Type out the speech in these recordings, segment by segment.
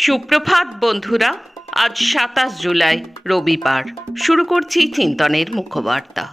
সুপ্রভাত বন্ধুরা, আজ সাতাশ জুলাই, রবিবার। শুরু করছি চিন্তনের মুখবার্তা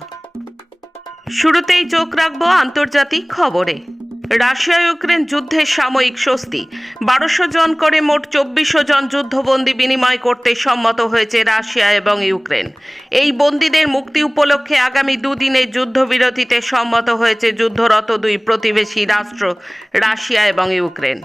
শুরুতেই চোখ রাখব আন্তর্জাতিক খবরে। রাশিয়া ইউক্রেন যুদ্ধের সাময়িক স্বস্তি। বারোশো জন করে মোট চব্বিশশো জন যুদ্ধবন্দী বিনিময় করতে সম্মত হয়েছে রাশিয়া এবং ইউক্রেন এই বন্দীদের মুক্তি উপলক্ষে আগামী দুদিনের যুদ্ধবিরতিতে সম্মত হয়েছে যুদ্ধরত দুই প্রতিবেশী রাষ্ট্র, রাশিয়া এবং ইউক্রেন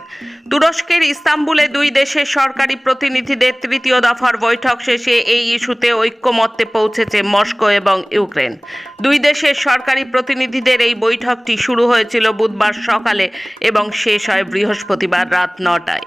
তুরস্কের ইস্তাম্বুলে দুই দেশের সরকারি প্রতিনিধিদের তৃতীয় দফার বৈঠক শেষে এই ইস্যুতে ঐক্যমত্যে পৌঁছেছে মস্কো এবং ইউক্রেন দুই দেশের সরকারি প্রতিনিধিদের এই বৈঠকটি শুরু হয়েছিল বুধবার সকালে এবং শেষ হয় বৃহস্পতিবার রাত নটায়।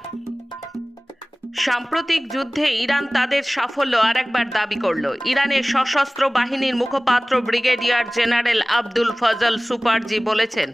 সাম্প্রতিক যুদ্ধে ইরান তাদের সাফল্য আরেকবার দাবি করল। ইরানের সশস্ত্র বাহিনীর মুখপাত্র ব্রিগেডিয়ার জেনারেল আব্দুল ফজল সুপারজি বলেছেন,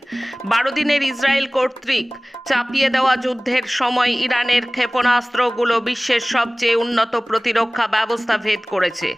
বারো দিনের ইসরায়েল কর্তৃক চাপিয়ে দেওয়া যুদ্ধের সময় ইরানের ক্ষেপণাস্ত্রগুলো বিশ্বের সবচেয়ে উন্নত প্রতিরক্ষা ব্যবস্থা ভেদ করেছে।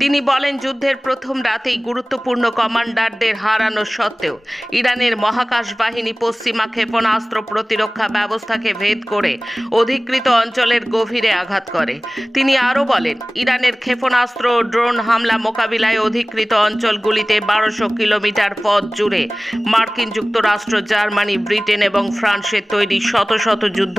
তিনি বলেন, যুদ্ধের প্রথম রাতেই গুরুত্বপূর্ণ কমান্ডারদের হারানো সত্ত্বেও ইরানের মহাকাশ বাহিনী পশ্চিমা ক্ষেপণাস্ত্র প্রতিরক্ষা ব্যবস্থাকে ভেদ করে অধিকৃত অঞ্চলের গভীরে আঘাত করে। তিনি আরও বলেন, ইরানের ক্ষেপণাস্ত্র ও ড্রোন হামলা মোকাবিলায় অধিকৃত অঞ্চলগুলিতে বারোশো কিলোমিটার পথ জুড়ে মার্কিন যুক্তরাষ্ট্র, জার্মানি, ব্রিটেন এবং ফ্রান্সের তৈরি শত শত যুদ্ধ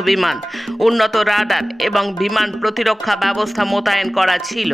বিমান উন্নত রাডার এবং বিমান প্রতিরক্ষা ব্যবস্থা মোতায়েন করা ছিল।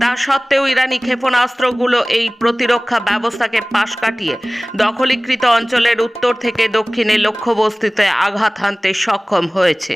তা সত্ত্বেও ইরানি ক্ষেপণাস্ত্রগুলো এই প্রতিরক্ষা ব্যবস্থাকে পাশ কাটিয়ে দখলীকৃত অঞ্চলের উত্তর থেকে দক্ষিণে লক্ষ্যবস্তুতে আঘাত হানতে সক্ষম হয়েছে।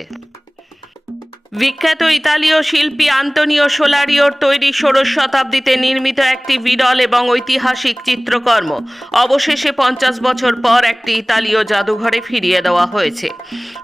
বিখ্যাত ইতালীয় শিল্পী আন্তনিও সোলারিওর তৈরি ষোড়শ শতাব্দীতে নির্মিত একটি বিরল এবং ঐতিহাসিক চিত্রকর্ম। অবশেষে পঞ্চাশ বছর পর একটি ইতালীয় জাদুঘরে ফিরিয়ে দেওয়া হয়েছে।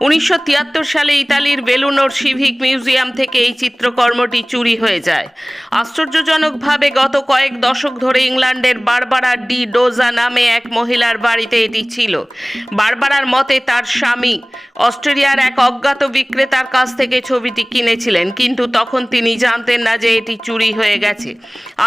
উনিশশো তিয়াত্তর সালে ইতালির বেলুনোর সিভিক মিউজিয়াম থেকে এই চিত্রকর্মটি চুরি হয়ে যায়। আশ্চর্যজনকভাবে গত কয়েক দশক ধরে ইংল্যান্ডের বারবারা ডি ডোজা নামে এক মহিলার বাড়িতে এটি ছিল। বারবারার মতে তার স্বামী অস্ট্রেলিয়ার এক অজ্ঞাত বিক্রেতার কাছ থেকে ছবিটি কিনেছিলেন, কিন্তু তখন তিনি জানতেন না যে এটি চুরি হয়ে গেছে।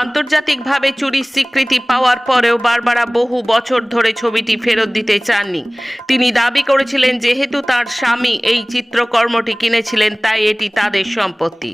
আন্তর্জাতিকভাবে চুরির স্বীকৃতি পাওয়ার পরেও বারবারা বহু বছর ধরে ছবিটি ফেরত দিতে চাননি। তিনি দাবি করেছিলেন, যেহেতু তার স্বামী এই চিত্রকর্মটি কিনেছিলেন, তাই এটি তাদের সম্পত্তি।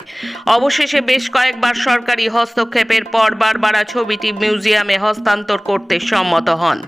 অবশেষে বেশ কয়েকবার সরকারি হস্তক্ষেপের পর বারবারা ছবিটি মিউজিয়ামে হস্তান্তর করতে সম্মত হন।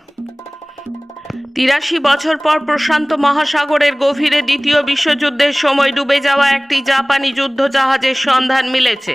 তিরাশি বছর পর প্রশান্ত মহাসাগরের গভীরে দ্বিতীয় বিশ্বযুদ্ধের সময় ডুবে যাওয়া একটি জাপানি যুদ্ধজাহাজের সন্ধান মিলেছে।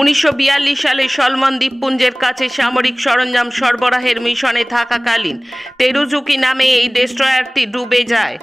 উনিশশো বিয়াল্লিশ সালে সলমন দ্বীপপুঞ্জের কাছে সামরিক সরঞ্জাম সরবরাহের মিশনে থাকাকালীন তেরুজুকি নামে এই ডেস্ট্রয়ারটি ডুবে যায়।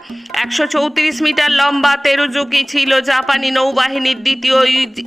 একশো চৌত্রিশ মিটার লম্বা তেরুজুকি ছিল জাপানি নৌবাহিনীর দ্বিতীয়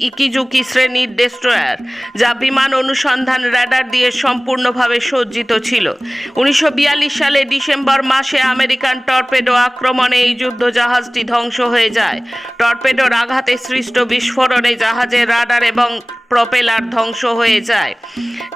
ইকিজুকি শ্রেণির ডেস্ট্রয়ার, যা বিমান অনুসন্ধান র্যাডার দিয়ে সম্পূর্ণভাবে সজ্জিত ছিল। উনিশশো বিয়াল্লিশ সালে ডিসেম্বর মাসে আমেরিকান টর্পেডো আক্রমণে এই যুদ্ধ জাহাজটি ধ্বংস হয়ে যায়। টর্পেডোর আঘাতে সৃষ্ট বিস্ফোরণে জাহাজের রাডার এবং প্রপেলার ধ্বংস হয়ে যায়,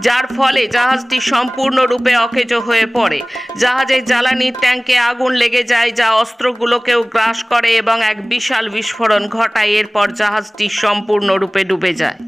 যার ফলে জাহাজটি সম্পূর্ণরূপে অকেজো হয়ে পড়ে। জাহাজের জ্বালানির ট্যাঙ্কে আগুন লেগে যায়, যা অস্ত্রগুলোকেও গ্রাস করে এবং এক বিশাল বিস্ফোরণ ঘটায়। এরপর জাহাজটি সম্পূর্ণরূপে ডুবে যায়।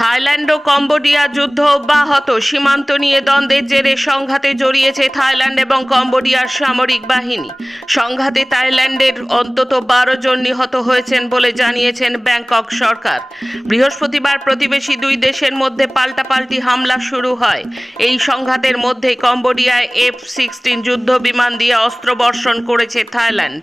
থাইল্যান্ড ও কম্বোডিয়া যুদ্ধ অব্যাহত। সীমান্ত নিয়ে দ্বন্দ্বের জেরে সংঘাতে জড়িয়েছে থাইল্যান্ড এবং কম্বোডিয়ার সামরিক বাহিনী। সংঘাতে থাইল্যান্ডের অন্তত বারো জন নিহত হয়েছেন বলে জানিয়েছেন ব্যাংকক সরকার। বৃহস্পতিবার প্রতিবেশী দুই দেশের মধ্যে পাল্টাপাল্টি হামলা শুরু হয়। এই সংঘাতের মধ্যে কম্বোডিয়ায় এফ সিক্সটিন যুদ্ধ বিমান দিয়ে অস্ত্র বর্ষণ করেছে থাইল্যান্ড।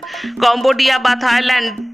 কম্বোডিয়া বা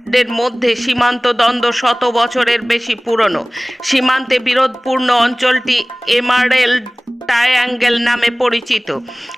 থাইল্যান্ডের মধ্যে সীমান্ত দ্বন্দ্ব শত বছরের বেশি পুরনো। সীমান্তে বিরোধপূর্ণ অঞ্চলটি এমারেল ট্রায়াঙ্গেল নামে পরিচিত।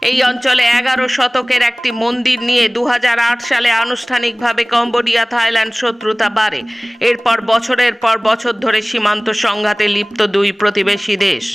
এই অঞ্চলে এগারো শতকের একটি মন্দির নিয়ে দু হাজার আট সালে আনুষ্ঠানিকভাবে কম্বোডিয়া, থাইল্যান্ড শত্রুতা বাড়ে। এরপর বছরের পর বছর ধরে সীমান্ত সংঘাতে লিপ্ত দুই প্রতিবেশী দেশ।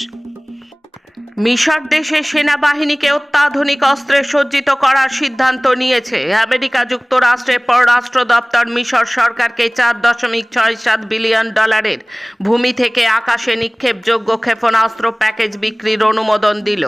মিশর দেশে সেনাবাহিনীকে অত্যাধুনিক অস্ত্রে সজ্জিত করার সিদ্ধান্ত নিয়েছে। আমেরিকা যুক্তরাষ্ট্রের পররাষ্ট্র দপ্তর মিশর সরকারকে চার দশমিক ছয় সাত বিলিয়ন ডলারের ভূমি থেকে আকাশে নিক্ষেপযোগ্য ক্ষেপণাস্ত্র প্যাকেজ বিক্রির অনুমোদন দিল।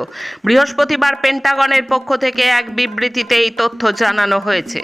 বৃহস্পতিবার পেন্টাগনের পক্ষ থেকে এক বিবৃতিতে এই তথ্য জানানো হয়েছে।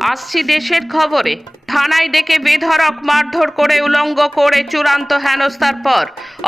আসছি দেশের খবরে। থানায় ডেকে বেধড়ক মারধর করে উলঙ্গ করে চূড়ান্ত হেনস্থার পর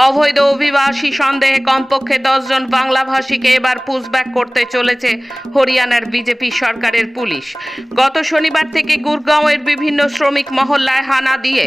অবৈধ অভিবাসী সন্দেহে কমপক্ষে দশজন বাংলাভাষীকে এবার পুশব্যাক করতে চলেছে হরিয়ানার বিজেপি সরকারের পুলিশ। গত শনিবার থেকে গুরগাঁওয়ের বিভিন্ন শ্রমিক মহল্লায় হানা দিয়ে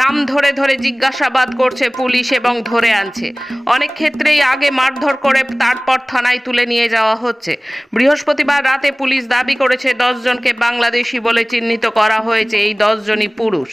নাম ধরে ধরে জিজ্ঞাসাবাদ করছে পুলিশ এবং ধরে আনছে। অনেক ক্ষেত্রেই আগে মারধর করে তারপর থানায় তুলে নিয়ে যাওয়া হচ্ছে। বৃহস্পতিবার রাতে পুলিশ দাবি করেছে, দশজনকে বাংলাদেশি বলে চিহ্নিত করা হয়েছে এই দশজনই পুরুষ।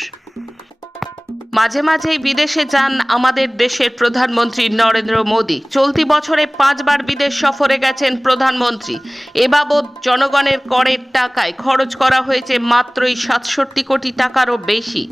মাঝে মাঝেই বিদেশে যান আমাদের দেশের প্রধানমন্ত্রী নরেন্দ্র মোদী। চলতি বছরে পাঁচবার বিদেশ সফরে গেছেন প্রধানমন্ত্রী। এ বাবদ জনগণের করের টাকায় খরচ করা হয়েছে মাত্রই সাতষট্টি কোটি টাকারও বেশি।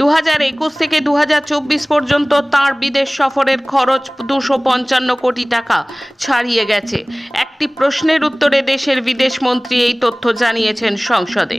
দু একুশ থেকে দু হাজার চব্বিশ পর্যন্ত তাঁর বিদেশ সফরের খরচ দুশো পঞ্চান্ন কোটি টাকা ছাড়িয়ে গেছে। একটি প্রশ্নের উত্তরে দেশের বিদেশমন্ত্রী এই তথ্য জানিয়েছেন সংসদে।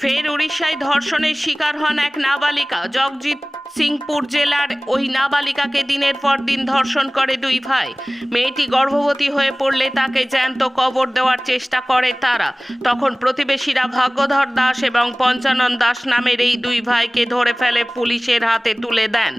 ফের উড়িষ্যায় ধর্ষণের শিকার হন এক নাবালিকা। জগজিৎ সিংপুর জেলার ওই নাবালিকাকে দিনের পর দিন ধর্ষণ করে দুই ভাই। মেয়েটি গর্ভবতী হয়ে পড়লে তাকে জ্যান্ত কবর দেওয়ার চেষ্টা করে তারা। তখন প্রতিবেশীরা ভাগ্যধর দাস এবং পঞ্চানন দাস নামের এই দুই ভাইকে ধরে ফেলে পুলিশের হাতে তুলে দেন।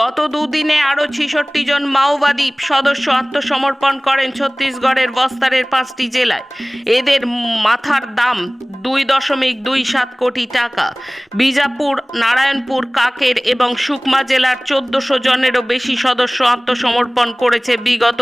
গত দুদিনে আরও ছেষট্টি জন মাওবাদী সদস্য আত্মসমর্পণ করেন ছত্তিশগড়ের বস্তারের পাঁচটি জেলায়। এদের মাথার দাম দুই দশমিক দুই সাত কোটি টাকা। বিজাপুর, নারায়ণপুর, কাকের এবং সুকমা জেলার চোদ্দশো জনেরও বেশি সদস্য আত্মসমর্পণ করেছে বিগত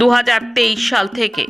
দু হাজার তেইশ সাল থেকে।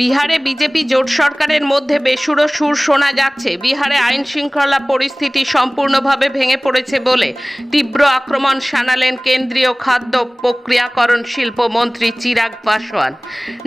বিহারে বিজেপি জোট সরকারের মধ্যে বেসুরো সুর শোনা যাচ্ছে। বিহারে আইন শৃঙ্খলা পরিস্থিতি সম্পূর্ণভাবে ভেঙে পড়েছে বলে তীব্র আক্রমণ শানালেন কেন্দ্রীয় খাদ্য প্রক্রিয়াকরণ শিল্পমন্ত্রী চিরাগ পাসওয়ান।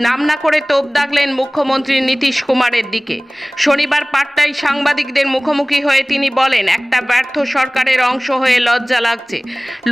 নাম না করে তোপ দাগলেন মুখ্যমন্ত্রী নীতিশ কুমারের দিকে। শনিবার পাট্টায় সাংবাদিকদের মুখোমুখি হয়ে তিনি বলেন, একটা ব্যর্থ সরকারের অংশ হয়ে লজ্জা লাগছে।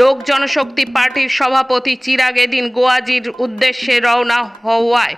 লোক জনশক্তি পার্টির সভাপতি চিরাগ এদিন গোয়াজির উদ্দেশ্যে রওনা হওয়ায়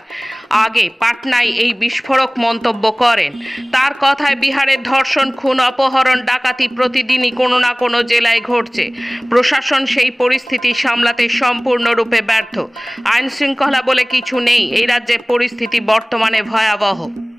আগে পাটনায় এই বিস্ফোরক মন্তব্য করেন। তার কথায় বিহারের ধর্ষণ, খুন, অপহরণ, ডাকাতি প্রতিদিনই কোনো না কোনো জেলায় ঘটছে। প্রশাসন সেই পরিস্থিতি সামলাতে সম্পূর্ণরূপে ব্যর্থ। আইনশৃঙ্খলা বলে কিছু নেই। এই রাজ্যের পরিস্থিতি বর্তমানে ভয়াবহ।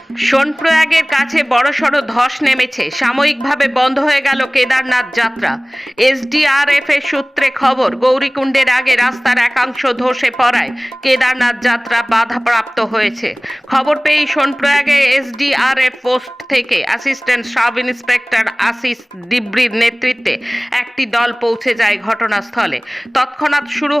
সোনপ্রয়াগের কাছে বড়সড় ধস নেমেছে। সাময়িকভাবে বন্ধ হয়ে গেল কেদারনাথ যাত্রা। এসডিআরএফ এর সূত্রে খবর, গৌরীকুণ্ডের আগে রাস্তার একাংশ ধসে পড়ায় কেদারনাথ যাত্রা বাধাপ্রাপ্ত হয়েছে। খবর পেয়েই সোনপ্রয়াগে এসডিআরএফ পোস্ট থেকে অ্যাসিস্ট্যান্ট সাব ইন্সপেক্টর আশিস ডিব্রির নেতৃত্বে একটি দল পৌঁছে যায় ঘটনাস্থলে। তৎক্ষণাৎ শুরু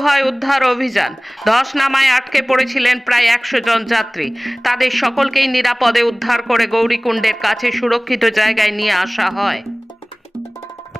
হয় উদ্ধার অভিযান। ধস নামায় আটকে পড়েছিলেন প্রায় একশো জন যাত্রী। তাদের সকলকেই নিরাপদে উদ্ধার করে গৌরীকুণ্ডের কাছে সুরক্ষিত জায়গায় নিয়ে আসা হয়।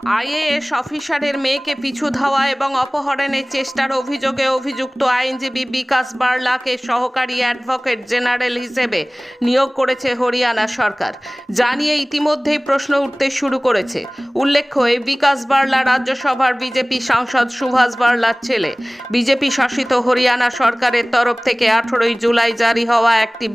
আইএএস অফিসারের মেয়েকে পিছু ধাওয়া এবং অপহরণের চেষ্টার অভিযোগে অভিযুক্ত আইনজীবী বিকাশ বার্লাকে সহকারী অ্যাডভোকেট জেনারেল হিসেবে নিয়োগ করেছে হরিয়ানা সরকার। জানিয়ে ইতিমধ্যেই প্রশ্ন উঠতে শুরু করেছে। উল্লেখ্য, এই বিকাশ বার্লা রাজ্যসভার বিজেপি সাংসদ সুভাষ বার্লার ছেলে। বিজেপি শাসিত হরিয়ানা সরকারের তরফ থেকে আঠেরোই জুলাই জারি হওয়া একটি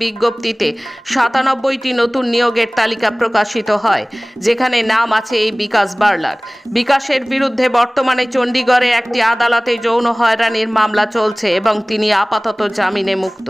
বিজ্ঞপ্তিতে সাতানব্বইটি নতুন নিয়োগের তালিকা প্রকাশিত হয়, যেখানে নাম আছে এই বিকাশ বার্লার। বিকাশের বিরুদ্ধে বর্তমানে চণ্ডীগড়ে একটি আদালতে যৌন হয়রানির মামলা চলছে এবং তিনি আপাতত জামিনে মুক্ত।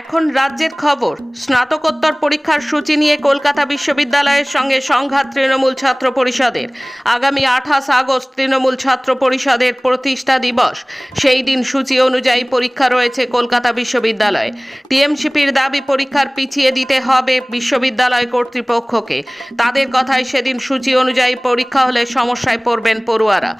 এখন রাজ্যের খবর। স্নাতকোত্তর পরীক্ষার সূচি নিয়ে কলকাতা বিশ্ববিদ্যালয়ের সঙ্গে সংঘাত তৃণমূল ছাত্র পরিষদের। আগামী আঠাশ আগস্ট তৃণমূল ছাত্র পরিষদের প্রতিষ্ঠা দিবস। সেই দিন সূচি অনুযায়ী পরীক্ষা রয়েছে কলকাতা বিশ্ববিদ্যালয়ে। টিএমসিপির দাবি, পরীক্ষার পিছিয়ে দিতে হবে বিশ্ববিদ্যালয় কর্তৃপক্ষকে। তাদের কথায় সেদিন সূচি অনুযায়ী পরীক্ষা হলে সমস্যায় পড়বেন পড়ুয়ারা।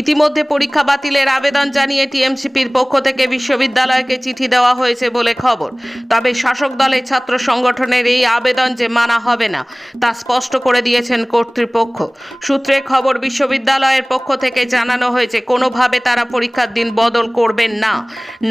ইতিমধ্যে পরীক্ষা বাতিলের আবেদন জানিয়ে টিএমসিপির পক্ষ থেকে বিশ্ববিদ্যালয়কে চিঠি দেওয়া হয়েছে বলে খবর। তবে শাসক দলের ছাত্র সংগঠনের এই আবেদন যে মানা হবে না, তা স্পষ্ট করে দিয়েছেন কর্তৃপক্ষ। সূত্রের খবর, বিশ্ববিদ্যালয়ের পক্ষ থেকে জানানো হয়েছে, কোনোভাবে তারা পরীক্ষার দিন বদল করবেন না।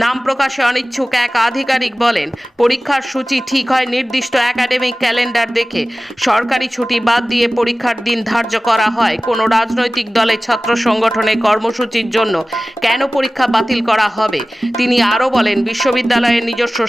নাম প্রকাশে অনিচ্ছুক এক আধিকারিক বলেন, পরীক্ষার সূচি ঠিক হয় নির্দিষ্ট একাডেমিক ক্যালেন্ডার দেখে। সরকারি ছুটি বাদ দিয়ে পরীক্ষার দিন ধার্য করা হয়। কোনো রাজনৈতিক দলের ছাত্র সংগঠনের কর্মসূচির জন্য কেন পরীক্ষা বাতিল করা হবে? তিনি আরও বলেন, বিশ্ববিদ্যালয়ের নিজস্ব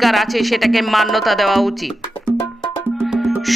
স্বাধিকার আছে, সেটাকে মান্যতা দেওয়া উচিত।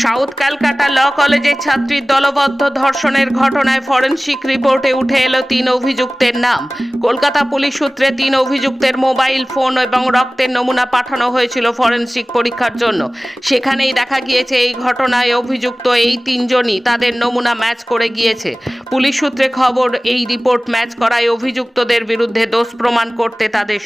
সাউথ ক্যালকাটা ল কলেজের ছাত্রীর দলবদ্ধ ধর্ষণের ঘটনায় ফরেনসিক রিপোর্টে উঠে এলো তিন অভিযুক্তের নাম। কলকাতা পুলিশ সূত্রে তিন অভিযুক্তের মোবাইল ফোন এবং রক্তের নমুনা পাঠানো হয়েছিল ফরেনসিক পরীক্ষার জন্য। সেখানেই দেখা গিয়েছে, এই ঘটনায় অভিযুক্ত এই তিনজনই তাদের নমুনা ম্যাচ করে গিয়েছে। পুলিশ সূত্রে খবর, এই রিপোর্ট ম্যাচ করায় অভিযুক্তদের বিরুদ্ধে দোষ প্রমাণ করতে তাদের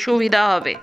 সুবিধা হবে।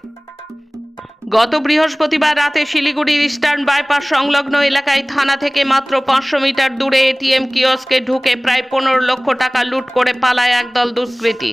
গত বৃহস্পতিবার রাতে শিলিগুড়ির ইস্টার্ন বাইপাস সংলগ্ন এলাকায় থানা থেকে মাত্র পাঁচশো মিটার দূরে এটিএম কিয়স্কে ঢুকে প্রায় পনেরো লক্ষ টাকা লুট করে পালায় একদল দুষ্কৃতী।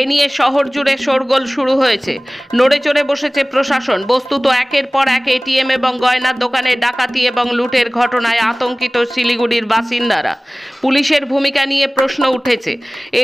এ নিয়ে শহর জুড়ে শোরগোল শুরু হয়েছে। নড়ে চড়ে বসেছে প্রশাসন। বস্তুত একের পর এক এটিএম এবং গয়নার দোকানে ডাকাতি এবং লুটের ঘটনায় আতঙ্কিত শিলিগুড়ির বাসিন্দারা। পুলিশের ভূমিকা নিয়ে প্রশ্ন উঠেছে।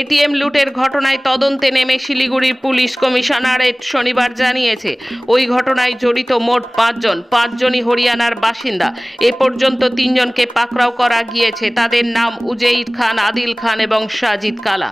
এটিএম লুটের ঘটনায় তদন্তে নেমে শিলিগুড়ির পুলিশ কমিশনারেট শনিবার জানিয়েছে, ওই ঘটনায় জড়িত মোট পাঁচজন, পাঁচজনই হরিয়ানার বাসিন্দা। এ পর্যন্ত তিনজনকে পাকড়াও করা গিয়েছে। তাদের নাম উজেইর খান, আদিল খান এবং সাজিদ কালা।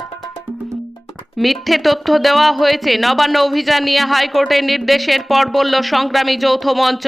মিথ্যে তথ্য দেওয়া হয়েছে। নবান্ন অভিযান নিয়ে হাইকোর্টের নির্দেশের পর বলল সংগ্রামী যৌথ মঞ্চ।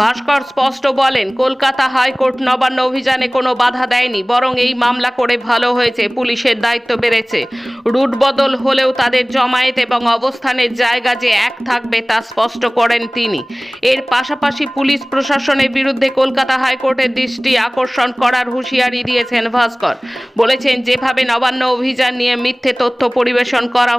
ভাস্কর স্পষ্ট বলেন, কলকাতা হাইকোর্ট নবান্ন অভিযানে কোনো বাধা দেয়নি, বরং এই মামলা করে ভালো হয়েছে, পুলিশের দায়িত্ব বেড়েছে। রুট বদল হলেও তাদের জমায়েত এবং অবস্থানের জায়গা যে এক থাকবে তা স্পষ্ট করেন তিনি। এর পাশাপাশি পুলিশ প্রশাসনের বিরুদ্ধে কলকাতা হাইকোর্টের দৃষ্টি আকর্ষণ করার হুঁশিয়ারি দিয়েছেন ভাস্কর। বলেছেন, যেভাবে নবান্ন অভিযান নিয়ে মিথ্যে তথ্য পরিবেশন করা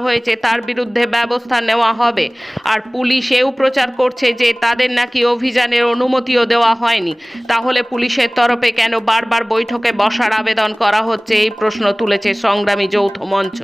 হয়েছে, তার বিরুদ্ধে ব্যবস্থা নেওয়া হবে। আর পুলিশ এও প্রচার করছে যে তাদের নাকি অভিযানের অনুমতিও দেওয়া হয়নি। তাহলে পুলিশের তরফে কেন বারবার বৈঠকে বসার আবেদন করা হচ্ছে, এই প্রশ্ন তুলেছে সংগ্রামী যৌথ মঞ্চ।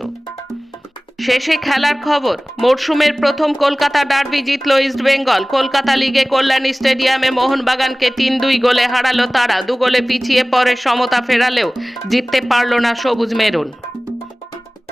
শেষে খেলার খবর, মরশুমের প্রথম কলকাতা ডার্বি জিতল ইস্ট বেঙ্গল। কলকাতা লিগে কল্যাণী স্টেডিয়ামে মোহনবাগানকে তিন দুই গোলে হারালো তারা, দু গোলে পিছিয়ে পরে সমতা ফেরালেও জিততে পারল না সবুজ মেরুন।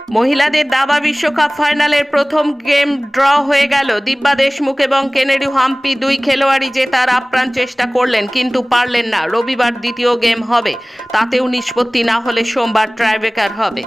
মহিলাদের দাবা বিশ্বকাপ ফাইনালের প্রথম গেম ড্র হয়ে গেল। দিব্যা দেশমুখ এবং কেনেডি হাম্পি দুই খেলোয়াড়ি যে তার আপ্রাণ চেষ্টা করলেন, কিন্তু পারলেন না। রবিবার দ্বিতীয় গেম হবে। তাতেও নিষ্পত্তি না হলে সোমবার ট্রাইব্রেকার হবে।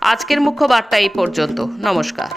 আজকের মুখ্য বার্তা এই পর্যন্ত। নমস্কার।